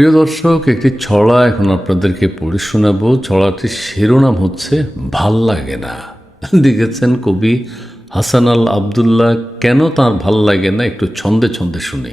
প্রিয় দর্শক, একটি ছড়া এখন আপনাদেরকে পড়ে শোনাবো। ছড়াটির শিরোনাম হচ্ছে, ভালো লাগে না। লিখেছেন কবি হাসান আল আবদুল্লাহ, কেন তার ভালো লাগে না? একটু ছন্দে ছন্দে শুনি।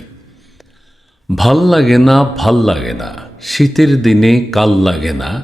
ভালো লাগে না, ভালো লাগে না। শীতের দিনে কাল লাগে না।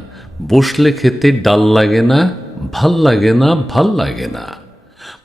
বসলে খেতে ডাল লাগে না। ভালো লাগে না, ভালো লাগে না।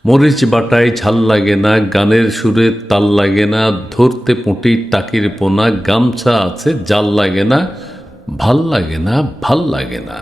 মরিচ বাটায় ঝাল লাগে না, গানের সুরে তাল লাগে না, ধরতে পুঁটি টাকির পোনা, গামছা আছে জাল লাগে না, ভালো লাগে না, ভালো লাগে না।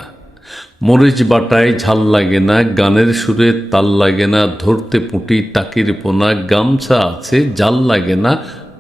মরিচ বাটায় ঝাল লাগে না, গানের সুরে তাল লাগে না, ধরতে পুঁটি টাকির পোনা, গামছা আছে জাল লাগে না,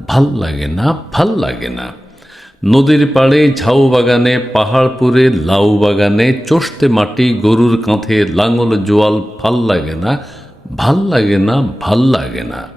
ভালো লাগে না, ভালো লাগে না। নদীর পাড়ে ঝাউ বাগানে পাহাড়পুরে লাউ বাগানে, চষতে মাটি গরুর কাঁধে, লাঙল জোয়াল ভালো লাগে না ভালো লাগে না, ভালো লাগে না।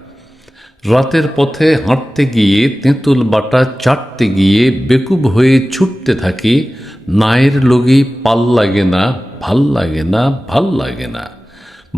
রাতের পথে হাঁটতে গিয়ে, তেঁতুল বাটা চাটতে গিয়ে, বেকুব হয়ে ছুটতে থাকি, নায়ের লগি পাল লাগে না, ভালো লাগে না, ভালো লাগে না।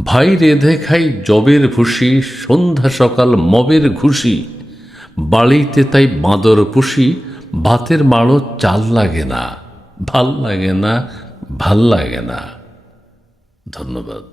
ভাই রেধে খাই জবের ভুসি সন্ধ্যা সকাল মবের ঘুষি। বাড়িতে তাই বাঁদর পুষি, ভাতের মাড়ো চাল লাগে না, ভালো লাগে না, ভালো লাগে না। ধন্যবাদ।